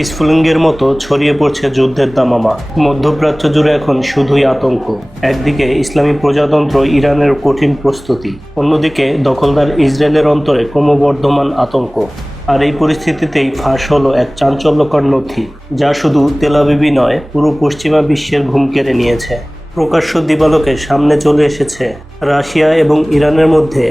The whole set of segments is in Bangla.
স্ফুলিঙ্গের মতো ছড়িয়ে পড়ছে যুদ্ধের দামামা। মধ্যপ্রাচ্য জুড়ে এখন শুধুই আতঙ্ক। একদিকে ইসলামী প্রজাতন্ত্র ইরানের কঠিন প্রস্তুতি, অন্যদিকে দখলদার ইসরায়েলের অন্তরে ক্রমবর্ধমান আতঙ্ক। আর এই পরিস্থিতিতেই ফাঁস হলো এক চাঞ্চল্যকর নথি, যা শুধু তেলাবিবি নয়, পুরো পশ্চিমা বিশ্বের ঘুম কেড়ে নিয়েছে। প্রকাশ্য দিবালোকে সামনে চলে এসেছে রাশিয়া এবং ইরানের মধ্যে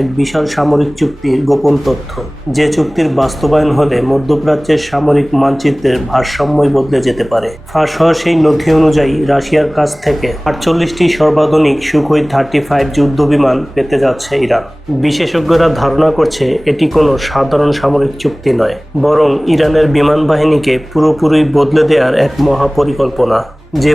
এক বিশাল সামরিক চুক্তির গোপন তথ্য। যে চুক্তির বাস্তবায়ন হলে মধ্যপ্রাচ্যের সামরিক মানচিত্রের ভারসাম্যই বদলে যেতে পারে। ফাঁস হওয়া সেই নথি অনুযায়ী রাশিয়ার কাছ থেকে আটচল্লিশটি সর্বাধুনিক সুখই থার্টি ফাইভ যুদ্ধ বিমান পেতে যাচ্ছে ইরান। বিশেষজ্ঞরা ধারণা করছে এটি কোনো সাধারণ সামরিক চুক্তি নয়, বরং ইরানের বিমান বাহিনীকে পুরোপুরি বদলে দেওয়ার এক মহাপরিকল্পনা। যে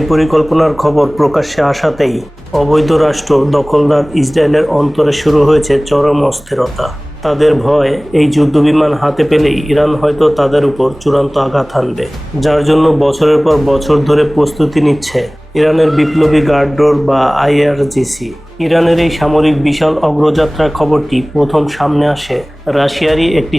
পরিকল্পনার খবর প্রকাশ্যে আসাতেই অবৈধ রাষ্ট্র দখলদার ইসরায়েলের অন্তরে শুরু হয়েছে চরম অস্থিরতা। তাদের ভয় এই যুদ্ধবিমান হাতে পেলেই ইরান হয়তো তাদের উপর চূড়ান্ত আঘাত হানবে। যার জন্য বছরের পর বছর ধরে প্রস্তুতি নিচ্ছে ইরানের বিপ্লবী গার্ডোর বা আইআরজিসি। ইরানের এই সামরিক বিশাল অগ্রযাত্রার খবরটি প্রথম সামনে আসে রাশিয়ারই একটি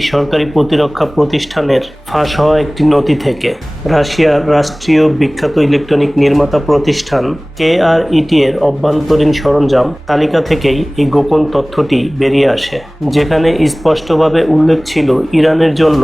সরকারি প্রতিরক্ষা প্রতিষ্ঠানের ফাঁস হওয়া একটি নথি থেকে রাশিয়ার রাষ্ট্রীয় বিখ্যাত ইলেকট্রনিক নির্মাতা প্রতিষ্ঠান কে আর ইটি এর অভ্যন্তরীণ সরঞ্জাম তালিকা থেকেই এই গোপন তথ্যটি বেরিয়ে আসে, যেখানে স্পষ্টভাবে উল্লেখ ছিল ইরানের জন্য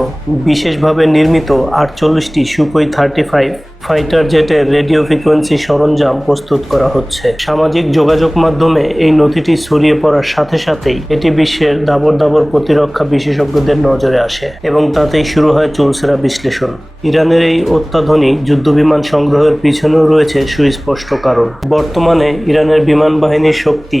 বিশেষভাবে নির্মিত আটচল্লিশটি সুকই থার্টি ফাইভ ফাইটার জেটের রেডিও ফ্রিকোয়েন্সি সরঞ্জাম প্রস্তুত করা হচ্ছে। সামাজিক যোগাযোগ মাধ্যমে এই নথিটি ছড়িয়ে পড়ার সাথে সাথেই এটি বিশ্বের দাবর দাবর প্রতিরক্ষা বিশেষজ্ঞদের নজরে আসে এবং তাতেই শুরু হয় চুলসেরা বিশ্লেষণ। ইরানের এই অত্যাধুনিক যুদ্ধবিমান সংগ্রহের পিছনেও রয়েছে সুস্পষ্ট কারণ। বর্তমানে ইরানের বিমান বাহিনীর শক্তি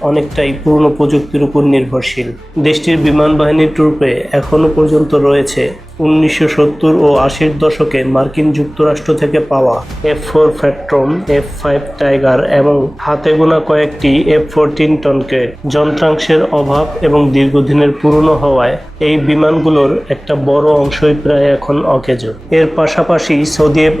অনেকটাই পুরনো প্রযুক্তির উপর নির্ভরশীল। দেশটির বিমান বাহিনীর ট্রুপে এখনও পর্যন্ত রয়েছে উনিশশো সত্তর ও আশির দশকে মার্কিন যুক্তরাষ্ট্র থেকে পাওয়া F four Phantom F five Tiger এবং হাতে গোনা কয়েকটি এফ ফোরটিন টনকে যন্ত্রাংশের অভাব এবং দীর্ঘদিনের পুরনো হওয়ায় এই বিমানগুলোর একটা বড় অংশই প্রায় এখন অকেজো। এর পাশাপাশি সৌদিয়েব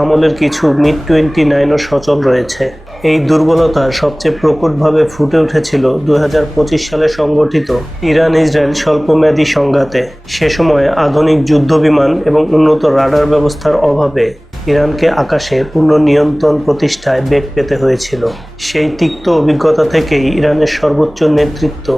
আমলের কিছু মিড টোয়েন্টি নাইনও সচল রয়েছে। এই দুর্বলতা সবচেয়ে প্রকটভাবে ফুটে উঠেছিল দুই হাজার পঁচিশ সালে সংগঠিত ইরান ইসরায়েল স্বল্পমেয়াদী সংঘাতে। সে সময় আধুনিক যুদ্ধবিমান এবং উন্নত রাডার ব্যবস্থার অভাবে ইরানকে আকাশে পূর্ণ নিয়ন্ত্রণ প্রতিষ্ঠায় বেগ পেতে হয়েছিল। সেই তিক্ত অভিজ্ঞতা থেকেই ইরানের সর্বোচ্চ নেতৃত্ব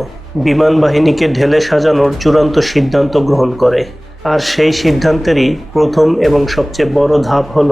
বিমান বাহিনীকে ঢেলে সাজানোর চূড়ান্ত সিদ্ধান্ত গ্রহণ করে। আর সেই সিদ্ধান্তেরই প্রথম এবং সবচেয়ে বড় ধাপ হল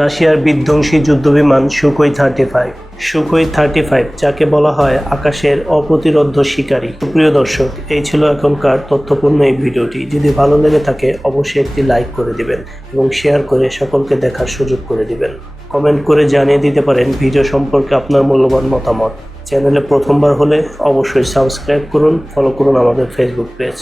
রাশিয়ার বিধ্বংসী যুদ্ধবিমান Sukhoi thirty five. Sukhoi thirty five, যাকে বলা হয় আকাশের অপ্রতিরোধ্য শিকারী। প্রিয় দর্শক, এই ছিল এখনকার তথ্যপূর্ণ এই ভিডিওটি। যদি ভালো লেগে থাকে, অবশ্যই একটি লাইক করে দিবেন এবং শেয়ার করে সকলকে দেখার সুযোগ করে দিবেন। কমেন্ট করে জানিয়ে দিতে পারেন ভিডিও সম্পর্কে আপনার মূল্যবান মতামত। চ্যানেলে প্রথমবার হলে অবশ্যই সাবস্ক্রাইব করুন ফলো করুন আমাদের ফেসবুক পেজ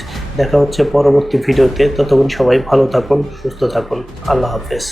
দেখা হচ্ছে পরবর্তী ভিডিওতে। ততক্ষণ সবাই ভালো থাকুন, সুস্থ থাকুন। আল্লাহ হাফেজ।